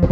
Well,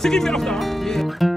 to give me enough now.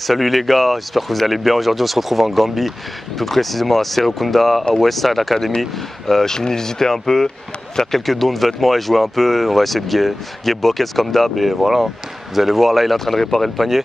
Salut les gars, j'espère que vous allez bien. Aujourd'hui, on se retrouve en Gambie, plus précisément à Serekunda, à Westside Academy. Euh, je suis venu visiter un peu, faire quelques dons de vêtements et jouer un peu. On va essayer de get, get buckets comme d'hab et voilà. Vous allez voir, là, il est en train de réparer le panier.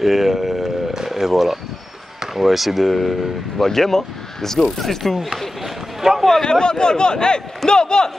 Et, euh, et voilà. On va essayer de. Bah, game, hein. Let's go. 6 2 Come ball, hey, ball, ball, ball. Hey, no ball.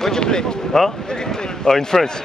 Where'd you play? Huh? Oh, in France.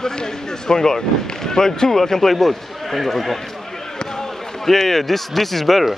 Point guard. Play two, I can play both. Point guard, point guard. Yeah, yeah, this this is better.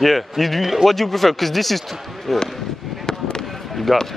Yeah. You, you, what do you prefer? Because this is. Too, yeah. You got it.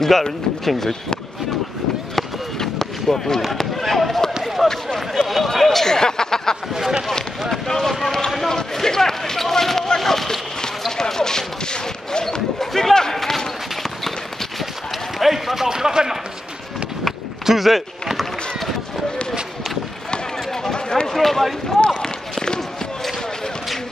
You got it. You can take. Go, please.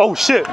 Oh shit.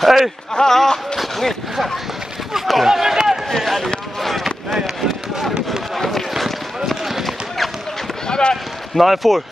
Hey. Nine four.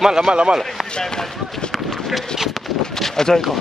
慢了慢了慢了。哎这一个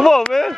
Come on, man.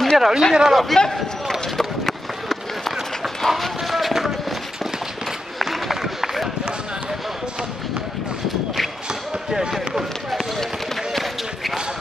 Mineral, mineral.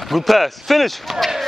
Good pass. Finish.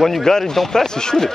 When you got it, don't pass it. Shoot it.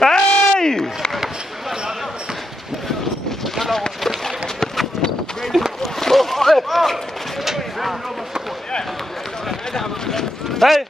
Hey! Hey!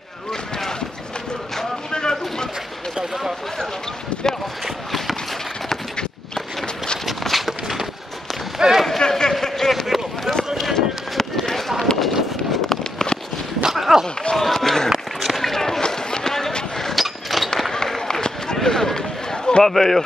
Lá veio.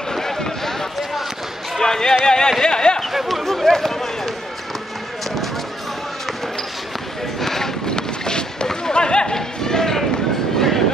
Yeah, yeah, yeah, yeah, yeah. Move, move, move.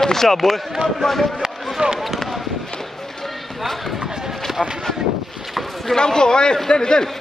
Puxa a boi. Não, não, não, não, não, não, não, não,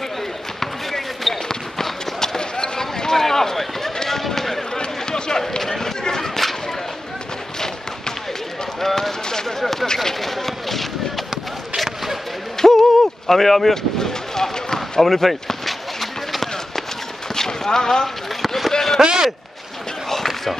I'm here, I'm here. I'm in the paint. Hey! Oh, sorry.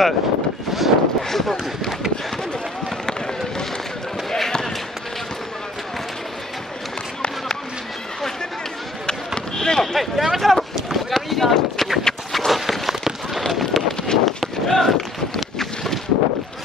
깃발.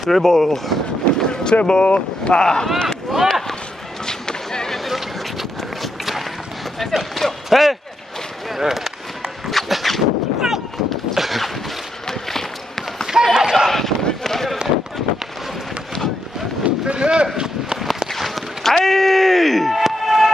트레버 트레버 아.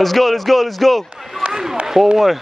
Let's go. Let's go. Let's go. Four one.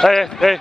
Hey, hey.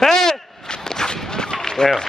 Hey! Damn.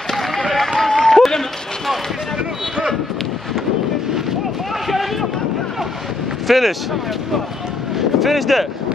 Finish. Finish that.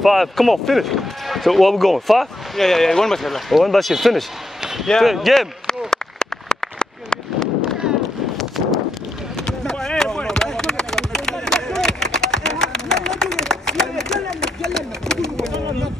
It's five. Come on, finish. So where we going? Five? Yeah, yeah, yeah. One basket left. Or one basket. Finish. Yeah. Fin- Game.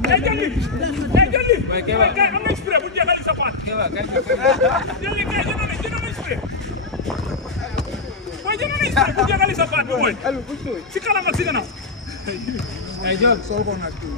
Hey, jël li! Ejol. Sol konaklı.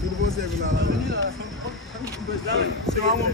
Turbo sevgili Devam olun.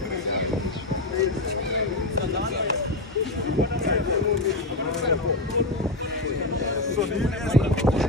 Son iyi.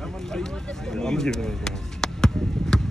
I'm giving it to him.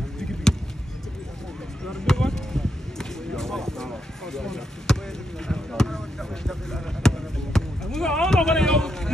안 올라가네.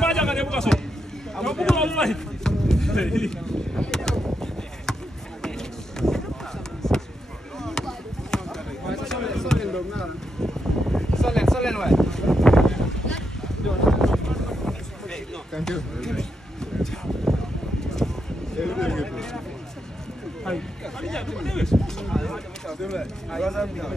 맞아가네. 가서. 야, 보고 올라가.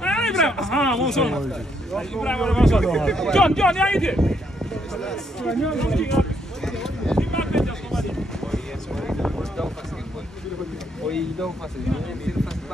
Aí, Bravo! Ah, vamos lá. Bravo, vamos. John, John, e aí, Dê? Não faço, não faço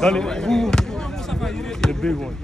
Dale. The big one.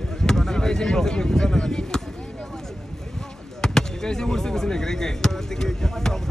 Kaysa wërsëg si nekk rek kay.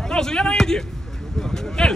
non su yéen a ngi di. el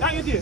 yaa ngi di.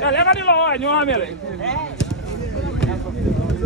ya lega di loxo waay ñoo amee rek.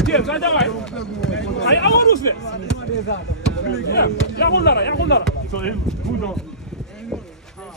jéem sa jam waay. ay awa ruus de. yàqul dara yàqul dara.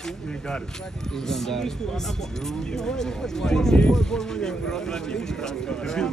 You got it. Who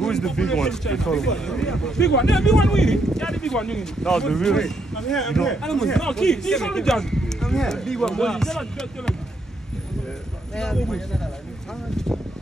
is the big one? The tall one. Big one. Yeah, big one winning. Yeah, the big one winning. No, the real. I'm here. I'm here. No, here. I'm here. No, kid. He's only just. I'm here. Big one. Tell us. Tell us.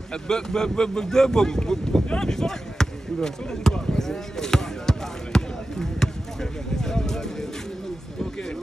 But but but but but but but. Yeah, he's alright. Okay.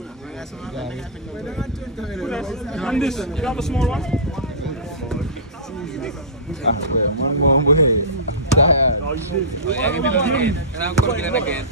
And this, you have a small one? One more, one more. I'm tired. Oh, you did. Wait, I can do that again. And I'm going to do it again.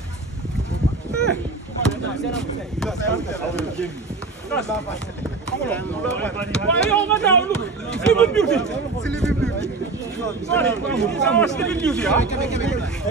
Why are you over there? Look, sleeping beauty. Sleeping beauty. Sorry, it's our sleeping beauty, huh?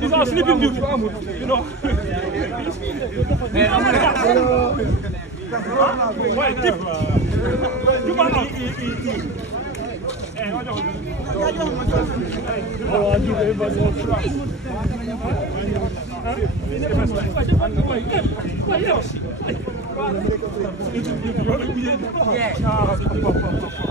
It's our sleeping beauty, you know. Hey, I'm gonna...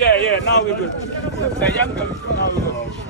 Yeah, yeah, now we're good. Now we're good.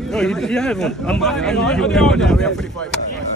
No, he, he has one. I'm, I'm, I'm,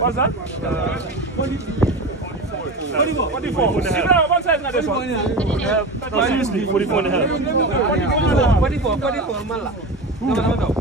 What's that? Uh, 44. 44. What size is this one? Uh, no, seriously, 44 and a half. 44, 44, Mala. No, no, no.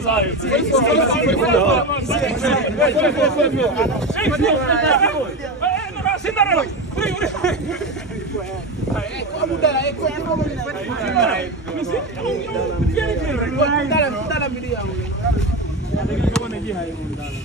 Sorry. Sindare, Uri, Uri. Dalam, dalam video. Ada yang kau nak jihai dalam.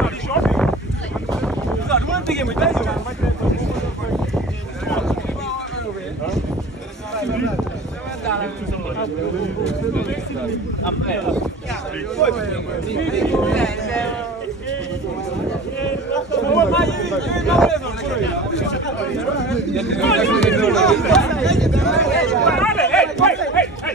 don't begin with that.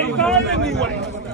You anyway.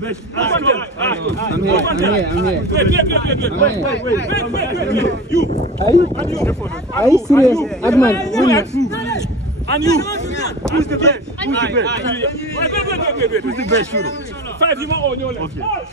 Yere mo tax nga na yere mo tax nga na wax ne man léegi da nga tuuti man. Keng keng keng keng. Kal king king ra wa pour fa ci kay.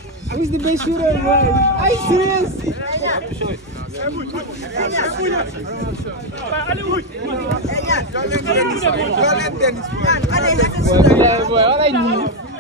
Benn shot rek la de. Eh, John, eh, John. Eh, John, John, John, John. waaw du ko mun a góob ni nga ñëwee ñëwuloo si melokaan yi parce que wax nañ la ko ba sonn soo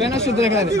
Ben aşağı direkt hadi.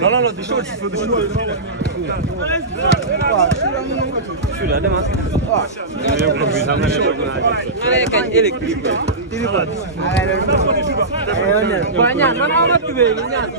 La la la düşürme düşürme düşürme. Şuraya değil mi? Nereye kaç elik? Dili var. Aynen. Banyan, ben anlat gibi. Banyan.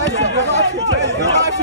Yavaş, yavaş.